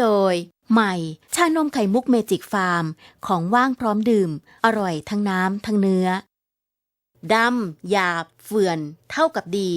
โดย ใหม่ ชานมไข่มุกเมจิกฟาร์ม ของว่างพร้อมดื่ม อร่อยทั้งน้ำทั้งเนื้อดำหยาบ เฟื่อน เท่ากับดี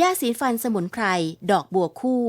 ยาสีฟันสมุนไพร ดอกบัวคู่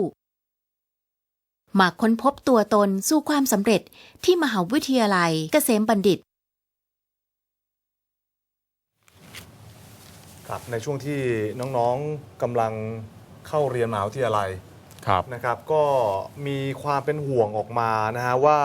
มาค้นพบตัวตนสู่ความสำเร็จที่มหาวิทยาลัยเกษมบัณฑิต ครับในช่วงที่น้องๆกำลังเข้าเรียนมหาวิทยาลัย ครับ นะครับก็มีความเป็นห่วงออกมานะฮะว่า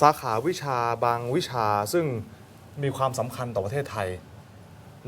สาขาวิชาบางวิชาซึ่งมีความสำคัญต่อประเทศไทย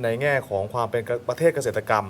ในแง่ของความเป็นประเทศเกษตรกรรม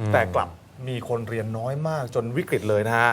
อืม แต่กลับมีคนเรียนน้อยมากจนวิกฤตเลยนะฮะ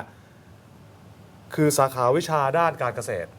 คือสาขาวิชาด้านการเกษตร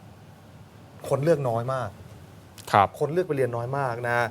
คนเลือกน้อยมาก ครับ คนเลือกไปเรียนน้อยมากนะ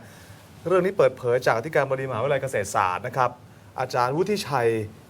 เรื่องนี้เปิดเผยจากอธิการบดีมหาวิทยาลัยเกษตรศาสตร์นะครับ อาจารย์วุฒิชัย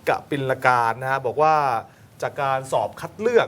กะปินลการนะฮะบอกว่าจากการสอบคัดเลือก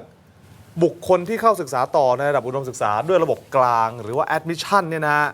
บุคคลที่เข้าศึกษาต่อในระดับอุดมศึกษาด้วยระบบกลาง หรือว่า admission เนี่ยนะฮะ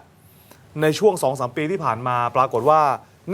ในช่วง 2-3 ปีที่ผ่านมาปรากฏว่า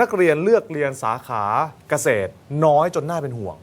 นักเรียนเลือกเรียนสาขาเกษตร น้อยจนน่าเป็นห่วง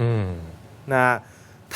อืมนะฮะ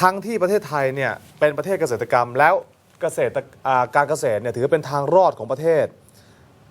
ทั้งที่ประเทศไทยเนี่ยเป็นประเทศเกษตรกรรม แล้วเกษตรอ่าการเกษตรเนี่ยถือเป็นทางรอดของประเทศ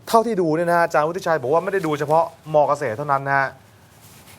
เท่าที่ดูเนี่ยนะฮะอาจารย์วุฒิชัยบอกว่าไม่ได้ดูเฉพาะมเกษตรเท่านั้นนะฮะ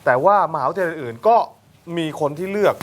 แต่ว่ามหาวิทยาลัยอื่นก็มีคนที่เลือก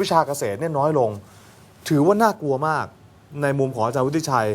วิชาเกษตรเนี่ยน้อยลง ถือว่าน่ากลัวมากในมุมของอาจารย์วุฒิชัย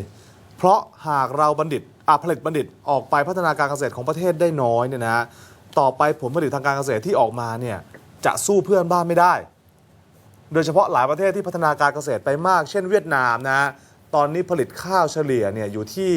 เพราะหากเราบัณฑิตอาผลิตบัณฑิตออกไปพัฒนาการเกษตรของประเทศได้น้อยเนี่ยนะฮะต่อไปผลผลิตทางการเกษตรที่ออกมาเนี่ยจะสู้เพื่อนบ้านไม่ได้ โดยเฉพาะหลายประเทศที่พัฒนาการเกษตรไปมาก เช่นเวียดนามนะ ตอนนี้ผลิตข้าวเฉลี่ยเนี่ยอยู่ที่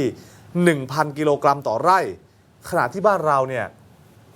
1,000 กิโลกรัมต่อไร่ ขณะที่บ้านเราเนี่ย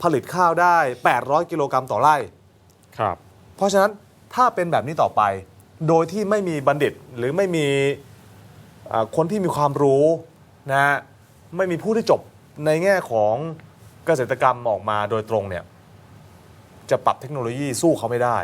ผลิตข้าวได้ 800 กิโลกรัมต่อไร่ ครับ เพราะฉะนั้นถ้าเป็นแบบนี้ต่อไป โดยที่ไม่มีบัณฑิตหรือไม่มีอ่าคนที่มีความรู้นะฮะไม่มีผู้ที่จบในแง่ของเกษตรกรรมออกมาโดยตรงเนี่ยจะปรับเทคโนโลยีสู้เขาไม่ได้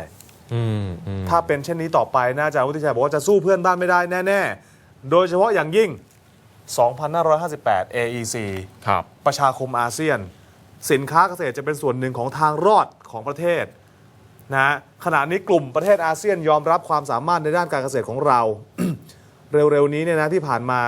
อืมอืมถ้าเป็นเช่นนี้ต่อไปนะอาจารย์วุฒิชัยบอกว่าจะสู้เพื่อนบ้านไม่ได้แน่ ๆ โดยเฉพาะอย่างยิ่ง 2558 AEC ครับ ประชาคมอาเซียน สินค้าเกษตรจะเป็นส่วนหนึ่งของทางรอดของประเทศนะขณะนี้กลุ่มประเทศอาเซียนยอมรับความสามารถในด้านการเกษตรของเรา เร็วๆนี้เนี่ยนะที่ผ่านมา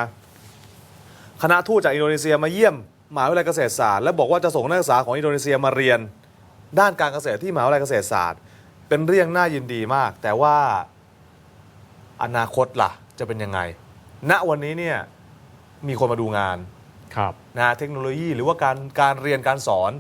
คณะทูตจากอินโดนีเซียมาเยี่ยมมหาวิทยาลัยเกษตรศาสตร์และบอกว่าจะส่งนักศึกษาของอินโดนีเซียมาเรียน ด้านการเกษตรที่มหาวิทยาลัยเกษตรศาสตร์ เป็นเรื่องน่ายินดีมาก แต่ว่าอนาคตล่ะ จะเป็นยังไง ณวันนี้เนี่ยมีคนมาดูงานครับ นะฮะเทคโนโลยีหรือว่าการการเรียนการสอน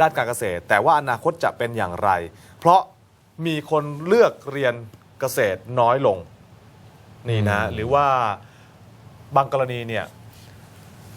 ด้านการเกษตร แต่ว่าอนาคตจะเป็นอย่างไร เพราะมีคนเลือกเรียนเกษตรน้อยลงนี่นะอืมหรือว่าบางกรณีเนี่ย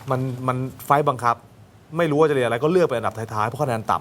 มันมันไฟล์บังคับ ไม่รู้ว่าจะเรียนอะไรก็เลือกไปอันดับท้ายๆเพราะคะแนนต่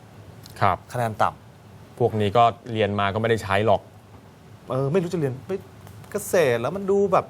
ำครับ คะแนนต่ำพวกนี้ก็เรียนมาก็ไม่ได้ใช้หรอก เออไม่รู้จะเรียนไม่เกษตรแล้วมันดูแบบ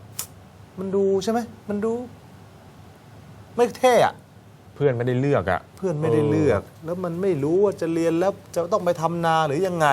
มันดูใช่ไหมมันดู ไม่เท่อะเพื่อนไม่ได้เลือกอะเพื่อนไม่ได้เลือก แล้วมันไม่รู้ว่าจะเรียนแล้วจะต้องไปทำนาหรือยังไง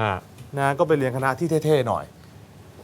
ฮะนะก็ไปเรียนคณะที่เท่ๆหน่อย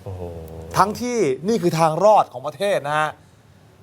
โอ้โหทั้งที่นี่คือทางรอดของประเทศนะฮะ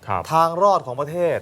ครับ ทางรอดของประเทศ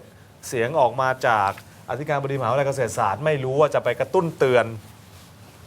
เสียงออกมาจากอธิการบดีมหาวิทยาลัยเกษตรศาสตร์ไม่รู้ว่าจะไปกระตุ้นเตือน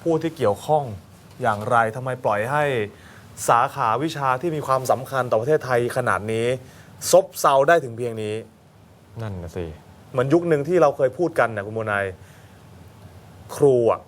ผู้ที่เกี่ยวข้องอย่างไรทำไมปล่อยให้สาขาวิชาที่มีความสำคัญต่อประเทศไทยขนาดนี้ ซบเซาได้ถึงเพียงนี้ นั่นนะสิ เหมือนยุคหนึ่งที่เราเคยพูดกันนะคุณโมนายครูอะ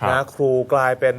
ครับ นะครูกลายเป็น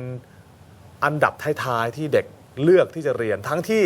อันดับท้ายๆที่เด็กเลือกที่จะเรียน ทั้งที่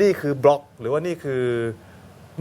นี่คือบล็อก หรือว่านี่คือ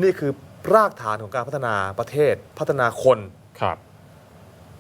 นี่คือรากฐานของการพัฒนาประเทศ พัฒนาคน ครับ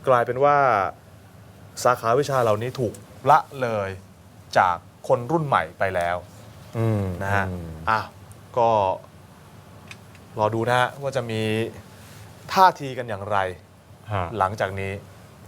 กลายเป็นว่าสาขาวิชาเหล่านี้ถูกละเลยจากคนรุ่นใหม่ไปแล้ว อืมนะฮะ อืม อะ ก็ รอดูนะฮะว่าจะมีท่าทีกันอย่างไร ฮะหลังจากนี้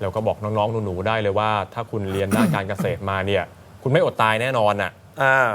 แล้วก็บอกน้อง ๆ หนู ๆ ได้เลยว่า ถ้าคุณเรียนด้านการเกษตรมาเนี่ย คุณไม่อดตายแน่นอนอะอ่า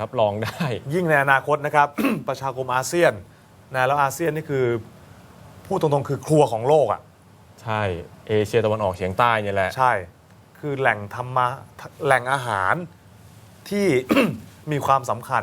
รับรองได้ ยิ่งในอนาคตนะครับ ประชาคมอาเซียนนะแล้วอาเซียนนี่คือพูดตรงๆคือครัวของโลกอะใช่ เอเชียตะวันออกเฉียงใต้เนี่ยแหละ ใช่ คือแหล่งธรรมะแหล่งอาหารที่ มีความสำคัญ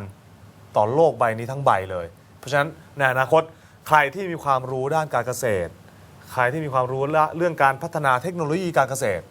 ต่อโลกใบนี้ทั้งใบเลย เพราะฉะนั้นในอนาคตใครที่มีความรู้ด้านการเกษตร ใครที่มีความรู้เรื่องการพัฒนาเทคโนโลยีการเกษตร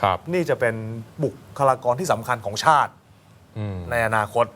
ครับ นี่จะเป็นบุคลากรที่สำคัญของชาติอืมในอนาคต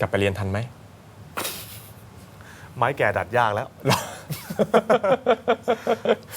กลับไปเรียนทันไหม ไม้แก่ดัดยากแล้ว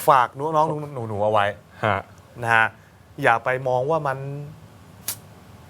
ฝากน้องๆหนูๆเอาไว้ ฮะ นะฮะอย่าไปมองว่ามัน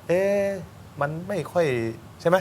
เอ๊ะมันไม่ค่อยใช่ไหม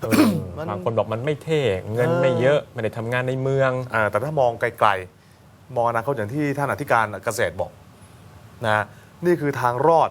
เออมันบางคนบอกมันไม่เท่เงินเออไม่เยอะไม่ได้ทำงานในเมือง อ่าแต่ถ้ามองไกลๆ มองอนาคตอย่างที่ท่านอธิการเกษตรบอกนะนี่คือทางรอด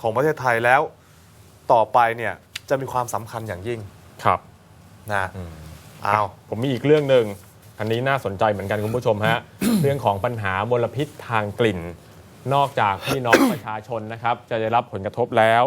ของประเทศไทยแล้วต่อไปเนี่ยจะมีความสำคัญอย่างยิ่งครับ นะอืมอ้าว ผมมีอีกเรื่องหนึ่งอันนี้น่าสนใจเหมือนกันคุณผู้ชมฮะ เรื่องของปัญหามลพิษทางกลิ่น นอกจากพี่น้อง ประชาชนนะครับ จะได้รับผลกระทบแล้ว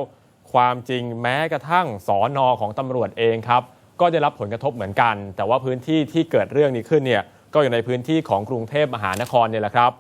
ความจริงแม้กระทั่งสอนอของตำรวจเองครับก็ได้รับผลกระทบเหมือนกัน แต่ว่าพื้นที่ที่เกิดเรื่องนี้ขึ้นเนี่ยก็อยู่ในพื้นที่ของกรุงเทพมหานครเนี่ยแหละครับ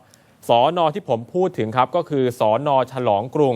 สอนอที่ผมพูดถึงครับก็คือสอนอฉลองกรุง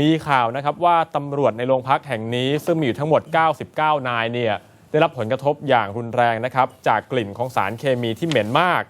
มีข่าวนะครับว่าตำรวจในโรงพักแห่งนี้ซึ่งมีอยู่ทั้งหมด 99 นายเนี่ยได้รับผลกระทบอย่างรุนแรงนะครับจากกลิ่นของสารเคมีที่เหม็นมาก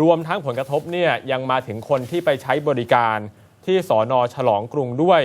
รวมทั้งผลกระทบเนี่ยยังมาถึงคนที่ไปใช้บริการที่สอนอฉลองกรุงด้วย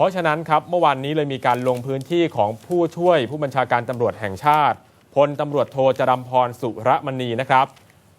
ราะฉะนั้นครับเมื่อวานนี้เลยมีการลงพื้นที่ของผู้ช่วยผู้บัญชาการตำรวจแห่งชาติพลตำรวจโทจรัมพรสุรมณีนะครับ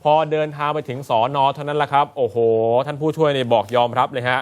พอเดินทางไปถึงสอนอเท่านั้นแหละครับ โอ้โห ท่านผู้ช่วยนี่บอกยอมรับเลยฮะ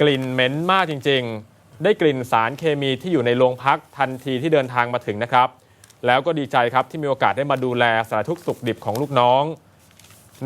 กลิ่นเหม็นมากจริง ๆ ได้กลิ่นสารเคมีที่อยู่ในโรงพักทันทีที่เดินทางมาถึงนะครับ แล้วก็ดีใจครับที่มีโอกาสได้มาดูแลสารทุกข์สุขดิบของลูกน้อง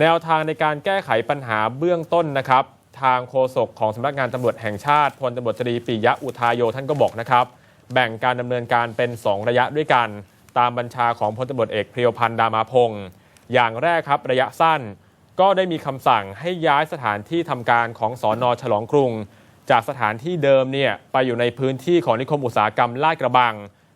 แนวทางในการแก้ไขปัญหาเบื้องต้นนะครับ ทางโฆษกของสำนักงานตำรวจแห่งชาติพลตำรวจตรีปิยะอุทายโยท่านก็บอกนะครับ แบ่งการดำเนินการเป็น 2 ระยะด้วยกัน ตามบัญชาของพลตำรวจเอกเพียวพันธ์ดามาพงศ์อย่างแรกครับระยะสั้น ก็ได้มีคำสั่งให้ย้ายสถานที่ทำการของสอนอฉลองกรุง จากสถานที่เดิมเนี่ยไปอยู่ในพื้นที่ของนิคมอุตสาหกรรมลาดกระบัง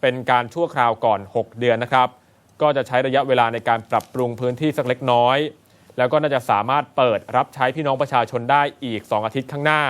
เป็นการชั่วคราวก่อน 6 เดือนนะครับ ก็จะใช้ระยะเวลาในการปรับปรุงพื้นที่สักเล็กน้อย แล้วก็น่าจะสามารถเปิดรับใช้พี่น้องประชาชนได้อีก 2 อาทิตย์ข้างหน้า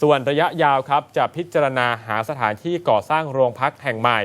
ส่วนระยะยาวครับจะพิจารณาหาสถานที่ก่อสร้างโรงพักแห่งใหม่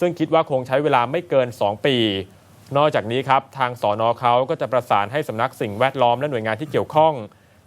ซึ่งคิดว่าคงใช้เวลาไม่เกิน 2 ปี นอกจากนี้ครับทางสอนอเขาก็จะประสานให้สำนักสิ่งแวดล้อมและหน่วยงานที่เกี่ยวข้อง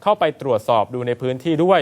เข้าไปตรวจสอบดูในพื้นที่ด้วย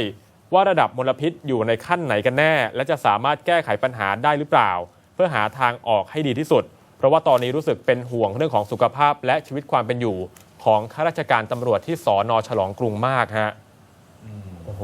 ว่าระดับมลพิษอยู่ในขั้นไหนกันแน่ และจะสามารถแก้ไขปัญหาได้หรือเปล่า เพื่อหาทางออกให้ดีที่สุด เพราะว่าตอนนี้รู้สึกเป็นห่วงเรื่องของสุขภาพและชีวิตความเป็นอยู่ ของข้าราชการตำรวจที่สอนอฉลองกรุงมากฮะโอ้โห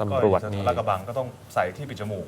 ตำรวจนี่ลาดกระบังก็ต้องใส่ที่ปิดจมูก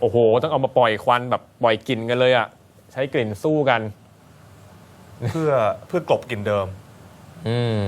โอ้โห ต้องเอามาปล่อยควันแบบปล่อยกลิ่นกันเลยอะใช้กลิ่นสู้กัน เพื่อเพื่อกลบกลิ่นเดิม อืม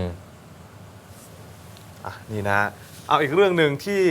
อะนี่นะ เอาอีกเรื่องหนึ่งที่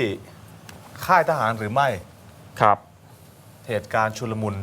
ค่ายทหารหรือไม่ครับ เหตุการณ์ชุลมุน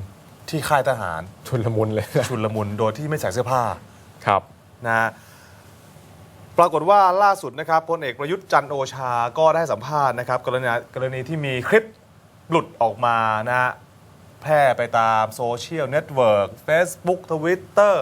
ที่ค่ายทหารชุนลมุนเลยชุลมุนโดยที่ไม่ใส่เสื้อผ้าครับ นะปรากฏว่าล่าสุดนะครับพลเอกประยุทธ์จันโอชาก็ได้สัมภาษณ์นะครับกรณีกรณีที่มีคลิปหลุดออกมานะฮะแพร่ไปตามโซเชียลเน็ตเวิร์ก Facebook Twitter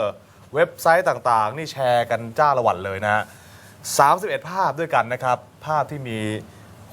เว็บไซต์ต่างๆ นี่แชร์กันจ้าละวันเลยนะฮะ31 ภาพด้วยกันนะครับ ภาพที่มี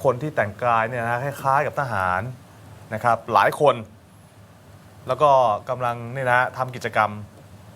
คนที่แต่งกายเนี่ยนะคล้ายๆกับทหารนะครับ หลายคน แล้วก็กำลังนี่นะทำกิจกรรม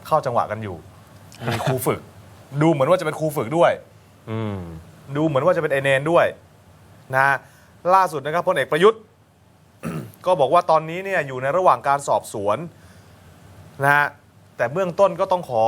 เข้าจังหวะกันอยู่ มีครูฝึก ดูเหมือนว่าจะเป็นครูฝึกด้วย อืม ดูเหมือนว่าจะเป็นเอเนนด้วยนะฮะล่าสุดนะครับพลเอกประยุทธ์ ก็บอกว่าตอนนี้เนี่ยอยู่ในระหว่างการสอบสวนนะฮะแต่เบื้องต้นก็ต้องขอ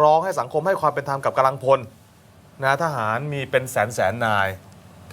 ร้องให้สังคมให้ความเป็นธรรมกับกำลังพลนะทหารมีเป็นแสนแสนนาย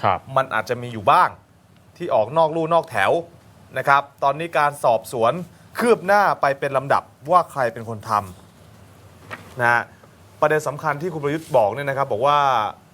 ครับ มันอาจจะมีอยู่บ้างที่ออกนอกลู่นอกแถวนะครับ ตอนนี้การสอบสวนคืบหน้าไปเป็นลำดับว่าใครเป็นคนทำนะฮะ ประเด็นสำคัญที่คุณประยุทธ์บอกเนี่ยนะครับ บอกว่า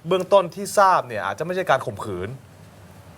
เบื้องต้นที่ทราบเนี่ยอาจจะไม่ใช่การข่มขืน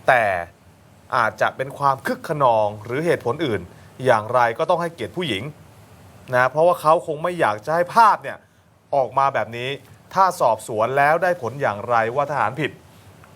แต่อาจจะเป็นความคึกขนองหรือเหตุผลอื่น อย่างไรก็ต้องให้เกียรติผู้หญิงนะเพราะว่าเขาคงไม่อยากจะให้ภาพเนี่ยออกมาแบบนี้ ถ้าสอบสวนแล้วได้ผลอย่างไรว่าทหารผิด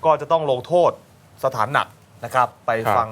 ก็จะต้องลงโทษสถานหนักนะครับ ไปครับ ฟัง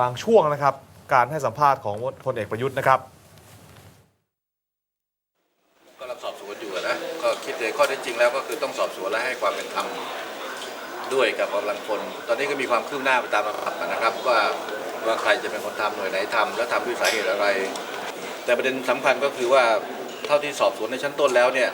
บางช่วงนะครับ การให้สัมภาษณ์ของพลเอกประยุทธ์นะครับ ก็รับสอบสวนอยู่อะนะ ก็คิดใน ข้อเท็จจริงแล้วก็คือต้องสอบสวนและให้ความเป็นธรรมด้วยกับกำลังพลตอนนี้ก็มีความคืบหน้าไปตามลำดับนะครับ ว่าว่าใครจะเป็นคนทำหน่วยไหนทำและทำด้วยสาเหตุอะไร แต่ประเด็นสำคัญก็คือว่าเท่าที่สอบสวนในชั้นต้นแล้วเนี่ย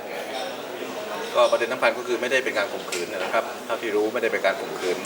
ก็ประเด็นสำคัญก็คือไม่ได้เป็นการข่มขืนนะครับเท่าที่รู้ไม่ได้เป็นการข่มขืน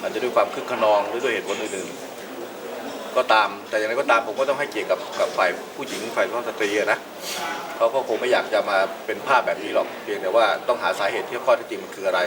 อาจจะด้วยความคึกขนองหรือด้วยเหตุผลอื่นๆก็ตามแต่อย่างไรก็ตามผมก็ต้องให้เกียรติกับกับฝ่ายผู้หญิงฝ่ายสุภาพสตรีนะ เขาก็คงไม่อยากจะมาเป็นภาพแบบนี้หรอกเพียงแต่ว่าต้องหาสาเหตุที่ข้อเที่จริงมันคืออะไร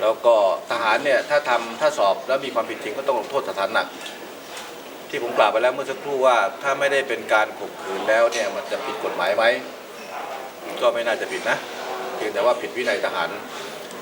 แล้วก็ทหารเนี่ยถ้าทำถ้าสอบแล้วมีความผิดจริงก็ต้องลงโทษสถานหนัก ที่ผมกล่าวไปแล้วเมื่อสักครู่ว่าถ้าไม่ได้เป็นการข่มขืนแล้วเนี่ยมันจะผิดกฎหมายไหมก็ไม่น่าจะผิดนะเพียงแต่ว่าผิดวินัยทหาร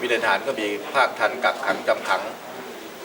วินัยทหารก็มีภาคทันกักขังจำขัง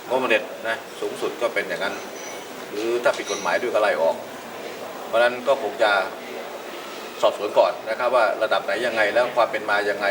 งบเหน็จนะสูงสุดก็เป็นอย่างนั้น หรือถ้าผิดกฎหมายด้วยก็ไล่ออก เพราะฉะนั้นก็คงจะ สอบสวนก่อนนะครับ ว่าระดับไหนยังไงแล้วความเป็นมายังไง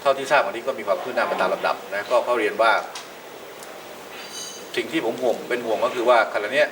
เท่าที่ทราบวันนี้ก็มีความคืบหน้าไปตามลำดับนะก็เขาเรียนว่า สิ่งที่ผมห่วงเป็นห่วงก็คือว่าขณะนี้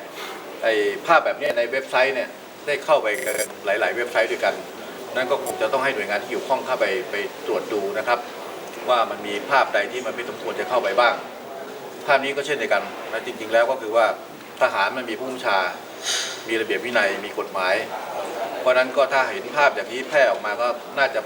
ไอ้ภาพแบบนี้ในเว็บไซต์เนี่ยได้เข้าไปกันหลาย ๆ เว็บไซต์ด้วยกัน นั่นก็คงจะต้องให้หน่วยงานที่เกี่ยวข้องเข้าไปไปตรวจดูนะครับ ว่ามันมีภาพใดที่มันไม่สมควรจะเข้าไปบ้าง ภาพนี้ก็เช่นเดียวกันนะจริง ๆ แล้วก็คือว่าทหารมันมีผู้บัญชา มีระเบียบวินัย มีกฎหมาย เพราะนั้นก็ถ้าเห็นภาพอย่างนี้แพร่ออกมาก็น่าจะ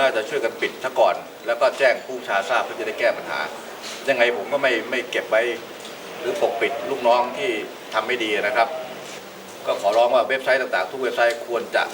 น่าจะช่วยกันปิดซะก่อน แล้วก็แจ้งผู้ชาทราบเพื่อจะได้แก้ปัญหา ยังไงผมก็ไม่ไม่เก็บไว้หรือปกปิดลูกน้องที่ทำไม่ดีนะครับ ก็ขอร้องว่าเว็บไซต์ต่างๆ ทุกเว็บไซต์ควรจะ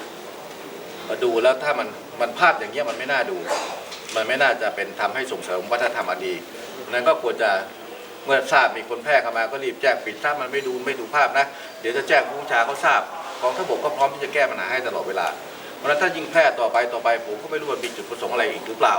มาดูแล้วถ้ามันมันภาพอย่างเงี้ยมันไม่น่าดู มันไม่น่าจะเป็นทำให้ส่งเสริมวัฒนธรรมอันดีนั้นก็ควรจะเมื่อทราบมีคนแพร่เข้ามาก็รีบแจ้งปิดถ้ามันไม่ดูไม่ถูภาพนะ เดี๋ยวจะแจ้งผู้ชาเขาทราบ กองทัพบกก็พร้อมที่จะแก้ปัญหาให้ตลอดเวลา เพราะฉะนั้นถ้ายิ่งแพร่ต่อไปต่อไปผมก็ไม่รู้ว่ามีจุดประสงค์อะไรอีกหรือเปล่า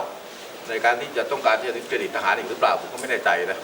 ในการที่จะต้องการที่จะดิสเครดิตทหารอีกหรือเปล่าผมก็ไม่แน่ใจนะ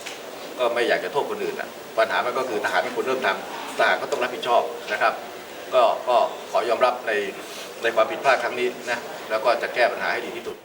ก็ไม่อยากจะโทษคนอื่นนะปัญหามันก็คือทหารเป็นคนเริ่มทำทหารก็ต้องรับผิดชอบนะครับ ก็ก็ขอยอมรับในในความผิดพลาดครั้งนี้นะแล้วก็จะแก้ปัญหาให้ดีที่สุด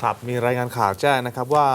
ครับมีรายงานข่าวแจ้งนะครับว่า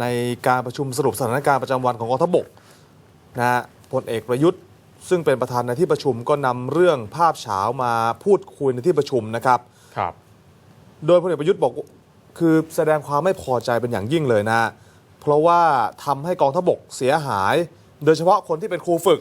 ในการประชุมสรุปสถานการณ์ประจำวันของกองทัพบกนะฮะพลเอกประยุทธ์ ซึ่งเป็นประธานในที่ประชุมก็นำเรื่องภาพเฉามาพูดคุยในที่ประชุมนะครับครับ โดยพลเอกประยุทธ์บอกคือแสดงความไม่พอใจเป็นอย่างยิ่งเลยนะ เพราะว่าทำให้กองทัพบกเสียหาย โดยเฉพาะคนที่เป็นครูฝึก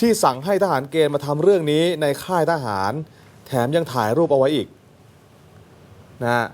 ที่สั่งให้ทหารเกณฑ์มาทำเรื่องนี้ในค่ายทหาร แถมยังถ่ายรูปเอาไว้อีกนะฮะ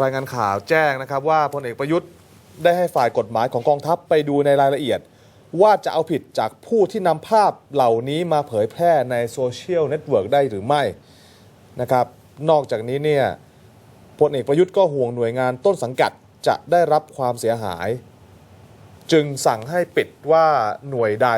รายงานข่าวแจ้งนะครับว่าพลเอกประยุทธ์ได้ให้ฝ่ายกฎหมายของกองทัพไปดูในรายละเอียด ว่าจะเอาผิดจากผู้ที่นำภาพเหล่านี้มาเผยแพร่ในโซเชียลเน็ตเวิร์กได้หรือไม่นะครับ นอกจากนี้เนี่ยพลเอกประยุทธ์ก็ห่วงหน่วยงานต้นสังกัดจะได้รับความเสียหาย จึงสั่งให้ปิดว่าหน่วยใด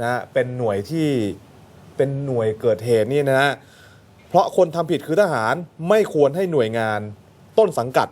นะฮะเป็นหน่วยที่เป็นหน่วยเกิดเหตุนี่นะฮะเพราะคนทำผิดคือทหารไม่ควรให้หน่วยงานต้นสังกัด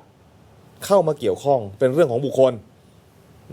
เข้ามาเกี่ยวข้องเป็นเรื่องของบุคคล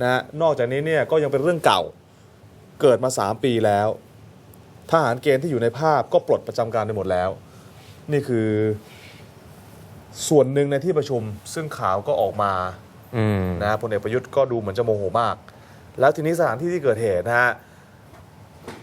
นะฮะนอกจากนี้เนี่ยก็ยังเป็นเรื่องเก่าเกิดมา 3 ปีแล้ว ทหารเกณฑ์ที่อยู่ในภาพก็ปลดประจำการไปหมดแล้ว นี่คือส่วนหนึ่งในที่ประชุมซึ่งข่าวก็ออกมาอืมนะพลเอกประยุทธ์ก็ดูเหมือนจะโมโหมาก แล้วทีนี้สถานที่ที่เกิดเหตุนะฮะ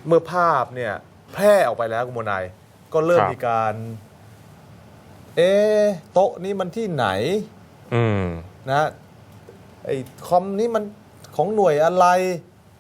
เมื่อภาพเนี่ยแพร่ออกไปแล้วคุณโมนายก็เริ่มครับ มีการ เอะโต๊ะนี้มันที่ไหน อืมนะ ไอ้คอมนี้มันของหน่วยอะไร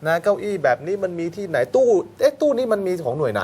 นะเก้าอี้แบบนี้มันมีที่ไหนตู้เอ๊ะตู้นี้มันมีของหน่วยไหน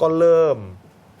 ก็เริ่ม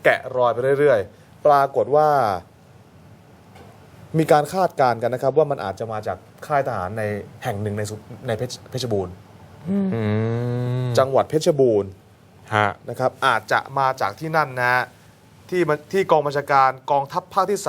แกะรอยไปเรื่อยๆ ปรากฏว่า มีการคาดการณ์กันนะครับ ว่ามันอาจจะมาจากค่ายทหารในแห่งหนึ่งในสุในเพชรเพชรบูรณ์อืมจังหวัดเพชรบูรณ์ฮะนะครับ อาจจะมาจากที่นั่นนะฮะที่มันที่กองบัญชาการกองทัพภาคที่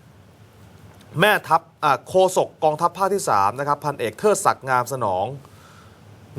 3แม่ทัพอ่า โคศกกองทัพภาคที่3นะครับพันเอกเทิดศักดิ์งามสนอง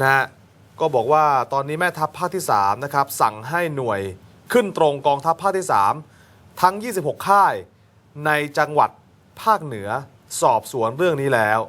นะฮะก็บอกว่าตอนนี้แม่ทัพภาคที่3นะครับสั่งให้หน่วยขึ้นตรงกองทัพภาคที่ 3 ทั้ง 26 ค่ายในจังหวัดภาคเหนือสอบสวนเรื่องนี้แล้ว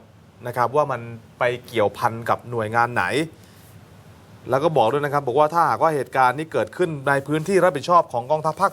นะครับว่ามันไปเกี่ยวพันกับหน่วยงานไหน แล้วก็บอกด้วยนะครับบอกว่าถ้าหากว่าเหตุการณ์นี้เกิดขึ้นในพื้นที่รับผิดชอบของกองทัพภาค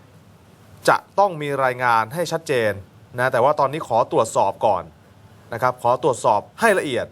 3 จะต้องมีรายงานให้ชัดเจน นะแต่ว่าตอนนี้ขอตรวจสอบก่อนนะครับขอตรวจสอบให้ละเอียด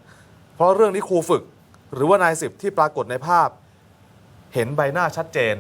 เพราะเรื่องนี้ครูฝึก หรือว่านายสิบที่ปรากฏในภาพ เห็นใบหน้าชัดเจน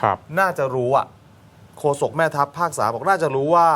ครับ น่าจะรู้อะโฆษกแม่ทัพภาคสามบอกน่าจะรู้ว่า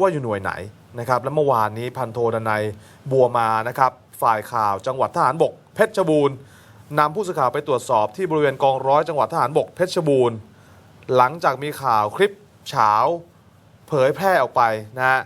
ว่าอยู่หน่วยไหนนะครับ และเมื่อวานนี้พันโทดนัยบัวมานะครับ ฝ่ายข่าวจังหวัดทหารบก เพชรบูรณ์นำผู้สื่อข่าวไปตรวจสอบที่บริเวณกองร้อยจังหวัดทหารบกเพชรบูรณ์ หลังจากมีข่าวคลิปเฉาเผยแพร่ออกไปนะฮะ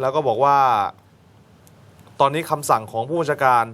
แล้วก็บอกว่า ตอนนี้คำสั่งของผู้บัญชาการ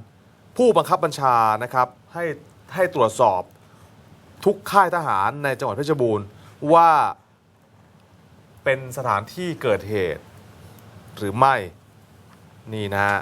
ผู้บังคับบัญชานะครับให้ให้ตรวจสอบทุกค่ายทหารในจังหวัดเพชรบูรณ์ว่าเป็นสถานที่เกิดเหตุหรือไม่นี่นะฮะ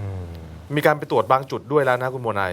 อืมมีการไปตรวจบางจุดด้วยแล้วนะคุณโมนาย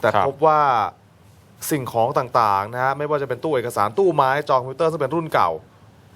แต่ครับพบว่า สิ่งของต่างๆนะฮะไม่ว่าจะเป็นตู้เอกสารตู้ไม้จอคอมพิวเตอร์ซึ่งเป็นรุ่นเก่า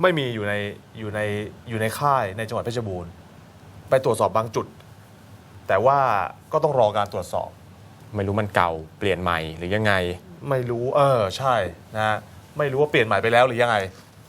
ไม่มีอยู่ในอยู่ในอยู่ในค่ายในจังหวัดเพชรบูรณ์ ไปตรวจสอบบางจุด แต่ว่าก็ต้องรอการตรวจสอบ ไม่รู้มันเก่าเปลี่ยนใหม่หรือยังไง ไม่รู้เออใช่นะฮะไม่รู้ว่าเปลี่ยนใหม่ไปแล้วหรือยังไง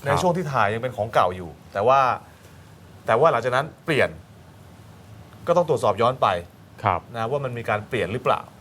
ในครับช่วงที่ถ่ายยังเป็นของเก่าอยู่ แต่ว่าแต่ว่าหลังจากนั้นเปลี่ยน ก็ต้องตรวจสอบย้อนไปครับนะว่ามันมีการเปลี่ยนหรือเปล่าอืม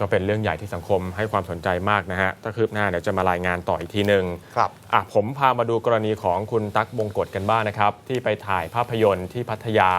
ก็เป็นเรื่องใหญ่ที่สังคมให้ความสนใจมากนะฮะ ถ้าคืบหน้าเดี๋ยวจะมารายงานต่ออีกทีหนึ่งครับอะผมพามาดูกรณีของคุณตั๊กบงกฎกันบ้างนะครับ ที่ไปถ่ายภาพยนตร์ที่พัทยา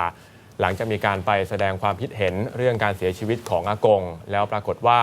หลังจากมีการไปแสดงความคิดเห็นเรื่องการเสียชีวิตของอากง แล้วปรากฏว่า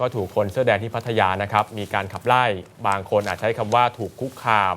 ก็ถูกคนเสื้อแดงที่พัทยานะครับ มีการขับไล่บางคนอาจใช้คำว่าถูกคุกคาม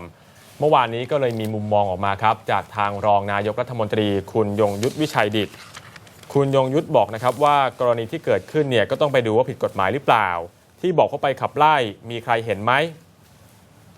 เมื่อวานนี้ก็เลยมีมุมมองออกมาครับ จากทางรองนายกรัฐมนตรี คุณยงยุทธวิชัยดิต คุณยงยุทธบอกนะครับว่ากรณีที่เกิดขึ้นเนี่ยก็ต้องไปดูว่าผิดกฎหมายหรือเปล่า ที่บอกว่าไปขับไล่มีใครเห็นไหม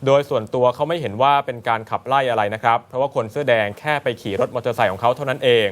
โดยส่วนตัวเขาไม่เห็นว่าเป็นการขับไล่อะไรนะครับ เพราะว่าคนเสื้อแดงแค่ไปขี่รถมอเตอร์ไซค์ของเขาเท่านั้นเอง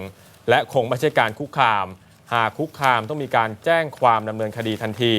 และคงไม่ใช่การคุกคาม หากคุกคามต้องมีการแจ้งความดำเนินคดีทันที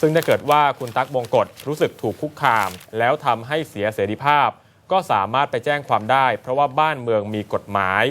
ซึ่งถ้าเกิดว่าคุณตั๊กบงกฎรู้สึกถูกคุกคาม แล้วทำให้เสียเสรีภาพ ก็สามารถไปแจ้งความได้ เพราะว่าบ้านเมืองมีกฎหมาย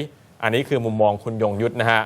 อันนี้คือมุมมองคุณยงยุทธนะฮะ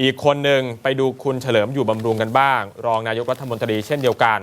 อีกคนหนึ่งไปดูคุณเฉลิมอยู่บำรุงกันบ้าง รองนายกรัฐมนตรีเช่นเดียวกัน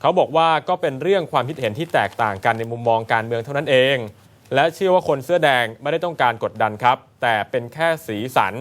เขาบอกว่าก็เป็นเรื่องความคิดเห็นที่แตกต่างกันในมุมมองการเมืองเท่านั้นเอง และเชื่อว่าคนเสื้อแดงไม่ได้ต้องการกดดันครับ แต่เป็นแค่สีสัน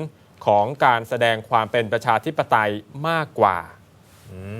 ของการแสดงความเป็นประชาธิปไตยมากกว่า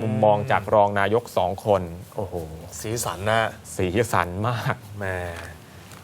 มุมมองจากรองนายกสองคน โอ้โห สีสันนะสีสันมากแหม่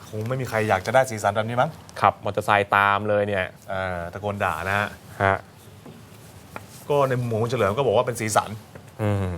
คงไม่มีใครอยากจะได้สีสันแบบนี้มั้งขับมอเตอร์ไซค์ตามเลยเนี่ยอ่าตะโกนด่านะฮะฮะ ก็ในมุมของคุณเฉลิมก็บอกว่าเป็นสีสันอืม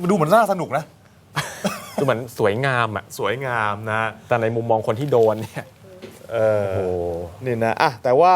มันดูเหมือนน่าสนุกนะ คือเหมือนสวยงามอะ สวยงามนะ แต่ในมุมมองคนที่โดนเนี่ย เออโอ้โห นี่นะอะแต่ว่า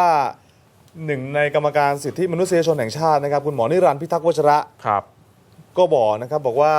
หนึ่งในกรรมการสิทธิมนุษยชนแห่งชาตินะครับ คุณหมอนิรันดร์พิทักษ์วัชระ ครับ ก็บอกนะครับบอกว่า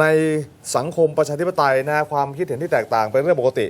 ในสังคมประชาธิปไตยนะความคิดเห็นที่แตกต่างเป็นเรื่องปกติ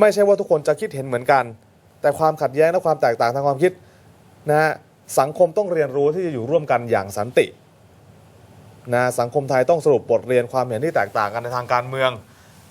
ไม่ใช่ว่าทุกคนจะคิดเห็นเหมือนกัน แต่ความขัดแย้งและความแตกต่างทางความคิดนะฮะ สังคมต้องเรียนรู้ที่จะอยู่ร่วมกันอย่างสันตินะสังคมไทยต้องสรุปบทเรียนความเห็นที่แตกต่างกันในทางการเมือง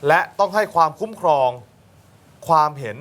และต้องให้ความคุ้มครองความเห็น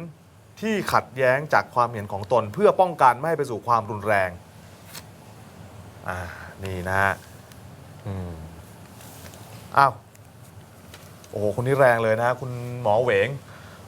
ที่ขัดแย้งจากความเห็นของตน เพื่อป้องกันไม่ให้ไปสู่ความรุนแรงอ่านี่นะฮะอืมอ้าวโอ้โหคนนี้แรงเลยนะคุณหมอเหวง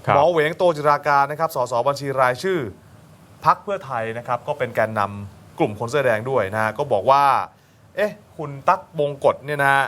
ครับหมอเหวงโตจิราการนะครับสสบัญชีรายชื่อพักเพื่อไทยนะครับ ก็เป็นแกนนำ กลุ่มคนเสื้อแดงด้วยนะฮะก็บอกว่า เอ๊ะ คุณตั๊กบงกฎเนี่ยนะฮะ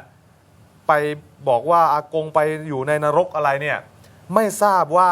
ไปบอกว่าอากงไปอยู่ในนรกอะไรเนี่ย ไม่ทราบว่า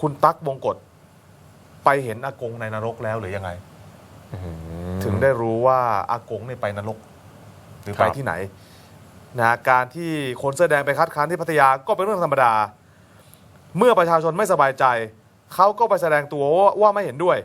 คุณตั๊กบงกฎไปเห็นอากงในนรกแล้วหรือยังไงอืมถึงได้รู้ว่าอากงเนี่ยไปนรก หรือครัไปบที่ไหนนะการที่คนเสื้อแดงไปคัดค้านที่พัทยาก็เป็นเรื่องธรรมดา เมื่อประชาชนไม่สบายใจ เขาก็ไปแสดงตัวว่าว่าไม่เห็นด้วย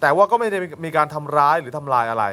แต่ว่าก็ไม่ได้มีการทำร้ายหรือทำลายอะไร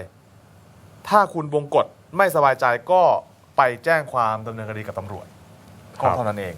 ถ้าคุณบงกฎไม่สบายใจก็ไปแจ้งความดำเนินคดีกับตำรวจครัก็บเท่านั้นเอง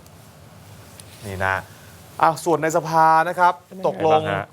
นี่นะอะส่วนในสภานะครับ ตกลงเป็นยังไงบ้างฮะ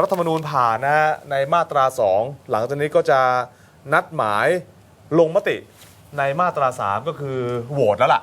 รัฐธรรมนูญผ่านนะฮะในมาตราสองหลังจากนี้ก็จะนัดหมายลงมติในมาตราสามก็คือโหวตแล้วล่ะ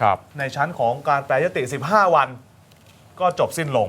ครับ ในชั้นของการแปรยติ 15 วัน ก็จบสิ้นลง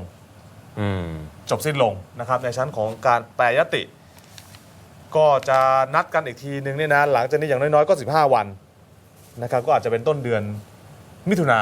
อืมจ บสิ้นลงนะครับในชั้นของการแปรยติ ก็จะนัดกันอีกทีนึงเนี่ยนะหลังจากนี้อย่างน้อยๆก็ 15 วันนะครับก็อาจจะเป็นต้นเดือนมิถุนา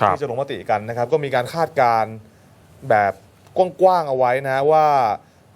ครับที่จะลงมติกันนะครับ ก็มีการคาดการณ์แบบกว้างๆเอาไว้นะว่า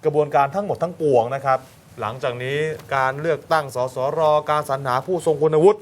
กระบวนการทั้งหมดทั้งปวงนะครับ หลังจากนี้การเลือกตั้งสสรการสรรหาผู้ทรงคุณวุฒิ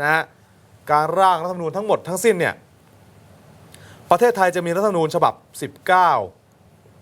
นะฮะการร่างรัฐธรรมนูญทั้งหมดทั้งสิ้นเนี่ยประเทศไทยจะมีรัฐธรรมนูญฉบับ 19เ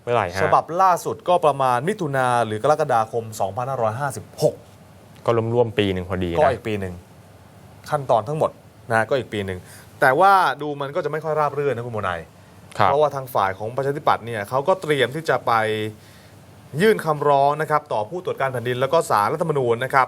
มื่อไหร่ฮะฉบับล่าสุดก็ประมาณมิถุนาหรือกรกฎาคม 2556 ก็รวมร่วมๆปีหนึ่งพอดีก็นะอีกปีหนึ่ง ขั้นตอนทั้งหมดนะก็อีกปีหนึ่ง แต่ว่าดูมันก็จะไม่ค่อยราบรื่นนะคุณโมนาย ครับ เพราะว่าทางฝ่ายของประชาธิปัตย์เนี่ยเขาก็เตรียมที่จะไปยื่นคำร้องนะครับ ต่อผู้ตรวจการแผ่นดินแล้วก็สารรัฐธรรมนูญนะครับ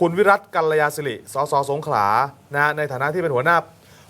คุณวิรัตกัลยาสิริสสสงขลานะฮะในฐานะที่เป็นหัวหน้า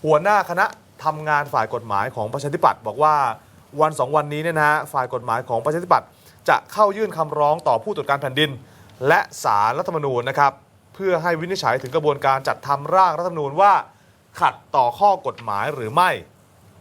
หัวหน้าคณะทำงานฝ่ายกฎหมายของประชาธิปัตย์บอกว่า วันสองวันนี้เนี่ยนะฮะฝ่ายกฎหมายของประชาธิปัตย์จะเข้ายื่นคำร้องต่อผู้ตรวจการแผ่นดิน และสารรัฐธรรมนูญนะครับเพื่อให้วินิจฉัยถึงกระบวนการจัดทำร่างรัฐธรรมนูญว่าขัดต่อข้อกฎหมายหรือไม่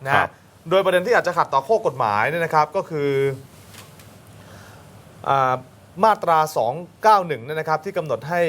นะครัฮะบโดยประเด็นที่อาจจะขัดต่อข้อกฎหมายเนี่ยนะครับก็คืออามาตรา 291เนี่ยนะครับที่กำหนดให้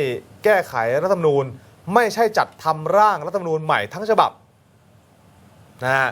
แก้ไขรัฐธรรมนูญไม่ใช่จัดทำร่างรัฐธรรมนูญใหม่ทั้งฉบับนะฮะ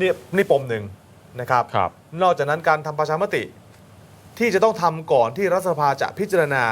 นี่นี่ปมหนึ่ง นะครับ ครับนอกจากนั้นการทำประชามติ ที่จะต้องทำก่อนที่รัฐสภาจะพิจารณา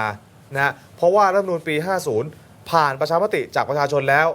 นะฮะเพราะว่ารัฐธรรมนูญปี 50 ผ่านประชามติจากประชาชนแล้ว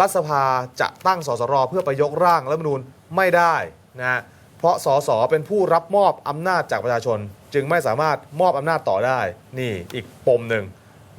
รัฐสภาจะตั้งสสรเพื่อไปยกร่างรัฐธรรมนูญไม่ได้นะฮะเพราะสสเป็นผู้รับมอบอำนาจจากประชาชน จึงไม่สามารถมอบอำนาจต่อได้ นี่อีกปมหนึ่ง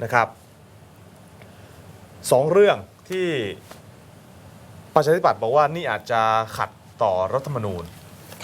นะครับสองเรื่องที่ประชาธิปัตย์บอกว่านี่อาจจะขัดต่อรัฐธรรมนูญ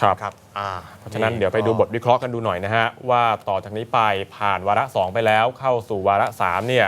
ครับครับอ่าเพราะฉะนั้นเดี๋ยวไปดูบทวิเคราะห์กันดูหน่อยนะฮะว่าต่อจากนี้ไปผ่านวาระ 2 ไปแล้วเข้าสู่วาระ3เนี่ย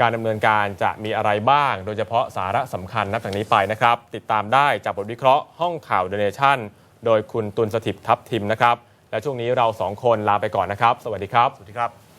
การดำเนินการจะมีอะไรบ้าง โดยเฉพาะสาระสำคัญนับจากนี้ไปนะครับ ติดตามได้จากบทวิเคราะห์ห้องข่าวเดเนชั่นโดยคุณตุลสถิตทัพทิมนะครับ และช่วงนี้เราสองคนลาไปก่อนนะครับ สวัสดีครับ สวัสดีครับ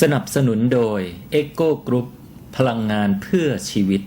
สนับสนุนโดย e c o Group พลังงานเพื่อชีวิต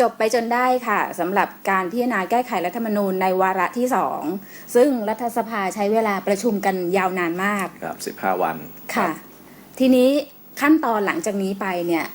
จบไปจนได้ค่ะสำหรับการพิจารณาแก้ไขรัฐธรรมนูญในวาระที่สองซึ่งรัฐสภาใช้เวลาประชุมกันยาวนานมากครับ 15 วันค่ะ ทีนี้ขั้นตอนหลังจากนี้ไปเนี่ย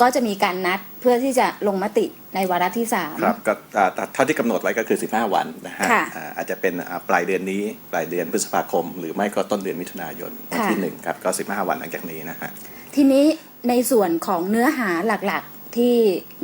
ก็จะมีการนัดเพื่อที่จะลงมติ ในวาระที่สาม ครับก็อ่าเท่าที่กำหนดไว้ก็คือ 15 วันนะฮะค่ะอ่าอาจจะเป็นอ่าปลายเดือนนี้ปลายเดือนพฤษภาคม หรือไม่ก็ต้นเดือนมิถุนายนวันค่ะที่หนึ่งครับก็ 15 วันหลังจากนี้นะฮะ ทีนี้ในส่วนของเนื้อหาหลักๆที่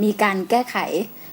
มีการแก้ไข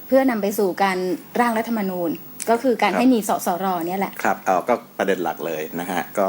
เพื่อนำไปสู่การร่างรัฐธรรมนูญ ก็คือการครับ ให้มีสสรเนี่ยแหละ ครับเอาก็ประเด็นหลักเลยนะฮะก็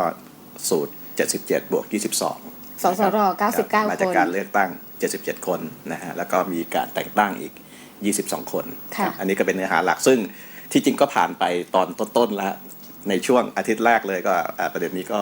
สูตร 77 บวก 22สสรนะครับ99มาจากคน การเลือกตั้ง 77 คนนะฮะแล้วก็มีการแต่งตั้งอีก 22 คนค่ะครับอันนี้ก็เป็นเนื้อหาหลักซึ่งที่จริงก็ผ่านไปตอนต้นๆแล้ว ในช่วงอาทิตย์แรกเลยก็อ่าประเด็นนี้ก็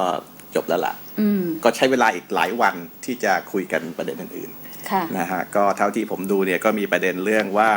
จบแล้วล่ะ อืม ก็ใช้เวลาอีกหลายวันที่จะคุยกันประเด็นอื่นค่ะ ๆนะฮะก็เท่าที่ผมดูเนี่ยก็มีประเด็นเรื่องว่า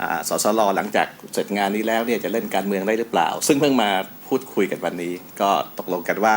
อ่าสสลหลังจากเสร็จงานนี้แล้วเนี่ยจะเล่นการเมืองได้หรือเปล่า ซึ่งเพิ่งมาพูดคุยกันวันนี้ ก็ตกลงกันว่า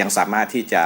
ยังสามารถที่จะ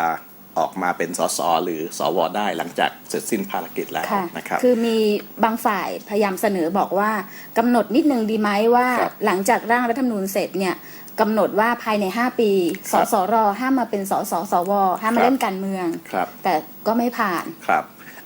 ออกมาเป็นสสหรือสวได้หลังจากเสร็จสิ้นภารกิจแล้วค่ะนะครับคือมีบางฝ่ายพยายามเสนอบอกว่ากำหนดนิดนึงดีไหมว่าครับหลังจากร่างรัฐธรรมนูญเสร็จเนี่ยกำหนดว่าภายใน 5 ปีสครับสรห้ามมาเป็นสสสวห้ามครัมาบเล่นการเมืองครับแต่ก็ไม่ผ่านครับ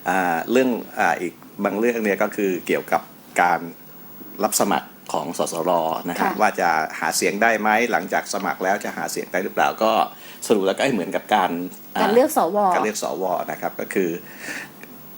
อ่าเรื่องอาอีกบางเรื่องเนี่ยก็คือเกี่ยวกับการรับสมัครของสสรนะฮะค่ะว่าจะหาเสียงได้ไหมหลังจากสมัครแล้วจะหาเสียงได้หรือเปล่าก็ สรุปแล้วก็เหมือนกับการการเลือกสวการเลือกสวนะครับก็คือ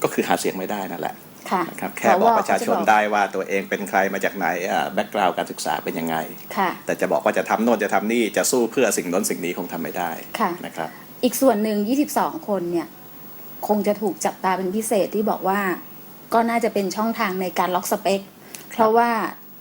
ก็คือหาเสียงไม่ได้นั่นแหละค่ะนะครับแค่บอกประชาชนได้ว่าตัวเองเป็นใครมาจากไหนแบ็กกราวด์การศึกษาเป็นยังไงค่ะแต่จะบอกว่าจะทำโน่นจะทำนี่จะสู้เพื่อสิ่งโน้นสิ่งนี้คงทำไม่ได้ค่ะนะครับอีกส่วนหนึ่ง 22 คนเนี่ยคงจะถูกจับตาเป็นพิเศษที่บอกว่าก็น่าจะเป็นช่องทางในการล็อกสเปค เพราะว่า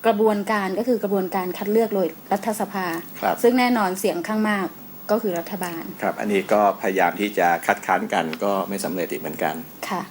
กระบวนการก็คือกระบวนการคัดเลือกโดยรัฐสภาครับซึ่งแน่นอนเสียงข้างมาก ก็คือรัฐบาลครับ อันนี้ก็พยายามที่จะคัดค้านกันก็ไม่สำเร็จอีกเหมือนกันค่ะ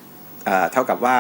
อ่าเท่ากับว่า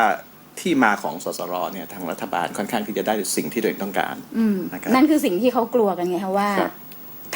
ที่มาของสสรเนี่ยทางรัฐบาลค่อนข้างที่จะได้สิ่งที่ตัวเองต้องการอืมนะครับนั่นคือสิ่งที่เขากลัวกันไงคะว่าครับ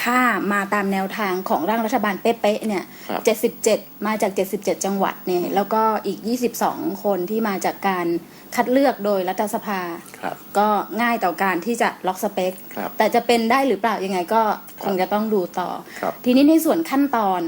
ถ้ามาตามแนวทางของร่างรัฐบาลเป๊ะๆเนี่ย ครับ77 มาจาก 77 จังหวัดเนี่ย แล้วก็อีก 22 คนที่มาจากการคัดเลือกโดยรัฐสภา ครับ ก็ง่ายต่อการที่จะล็อกสเปค ครับแต่จะเป็นได้หรือเปล่ายังไงก็คงจะต้องดูต่อ ครับ ทีนี้ในส่วนขั้นตอน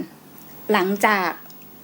หลังจาก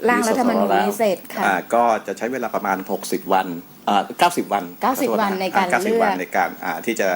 ร่างรัฐธรรมนูญนี้เสร็จค่ะ อ่าก็จะใช้เวลาประมาณ 60 วันอ่า90 วัน90ขอโทษะวันในการอ่เลือก 90 วันในการอ่าที่จะ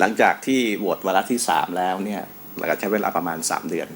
หลังจากที่โหวตวาระที่ 3 แล้วเนี่ย เราก็ใช้เวลาประมาณ 3 เดือน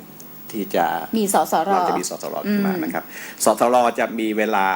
ที่จะมีสสรเราจะมีสสรขึ้นมาอืมนะครับสสรจะมีเวลา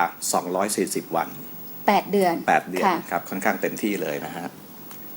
240 วัน 8 เดือน 8 เดือนค่ะครับค่อนข้างเต็มที่เลยนะฮะ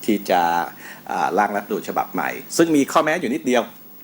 ที่จะอ่าร่างรัฐธรรมนูญฉบับใหม่ ซึ่งมีข้อแม้อยู่นิดเดียว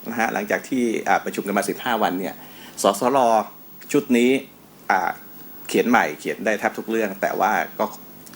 นะฮะหลังจากที่อ่าประชุมกันมา 15 วันเนี่ยสสรชุดนี้อ่าเขียนใหม่เขียนได้แทบทุกเรื่อง แต่ว่าก็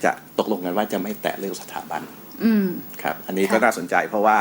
จะตกลงกันว่าจะไม่แตะเรื่องสถาบัน อืม ครับ อันนี้ก็ค่ะน่าสนใจเพราะว่า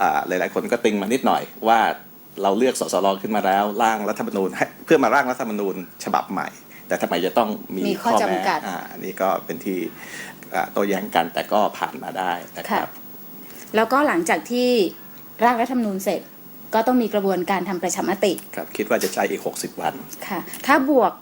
อ่าหลาย ๆ คนก็ติงมานิดหน่อยว่าเราเลือกสสรขึ้นมาแล้วร่างรัฐธรรมนูญให้เพื่อมาร่างรัฐธรรมนูญฉบับใหม่ แต่ทำไมจะต้องมีมีข้อแม้จำกัดอ่าอันนี้ก็เป็นที่อ่าโต้แย้งกันแต่ก็ผ่านมาได้นะคค่ะรับ แล้วก็หลังจากที่ร่างรัฐธรรมนูญเสร็จก็ต้องมีกระบวนการทำประชามติ ครับ คิดว่าจะใช้อีก 60 วัน ค่ะ ถ้าบวก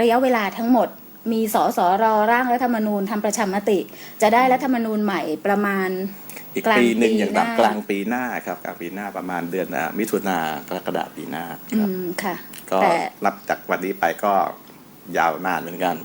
ระยะเวลาทั้งหมด มีสสรร่างรัฐธรรมนูญทำประชามติ จะได้รัฐธรรมนูญใหม่ประมาณอีกกลางปีหนึ่งปีอย่างหน้าต่ำกลางปีหน้าครับกลางปีหน้าประมาณเดือนอ่ามิถุนากรกฎาปีหน้าคอืรับมค่ะก็แต่นับจากวันนี้ไปก็ยาวนานเหมือนกัน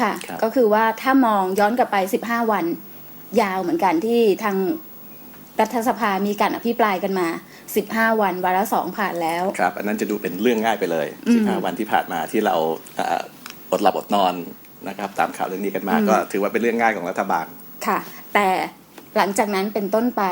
ค่ะครับก็คือว่าถ้ามองย้อนกลับไป 15 วัน ยาวเหมือนกันที่ทางรัฐสภามีการอภิปรายกันมา 15 วันวาระสองผ่านแล้ว ครับ อันนั้นจะดูเป็นเรื่องง่ายไปเลยอืม15 วันที่ผ่านมาที่เรา อ่าอดหลับอดนอนนะครับ ตามข่าวเรื่องนี้กันมาอืมก็ถือว่าเป็นเรื่องง่ายของรัฐบาลค่ะ แต่หลังจากนั้นเป็นต้นไป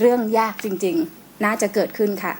เรื่องยากจริง ๆ น่าจะเกิดขึ้นค่ะ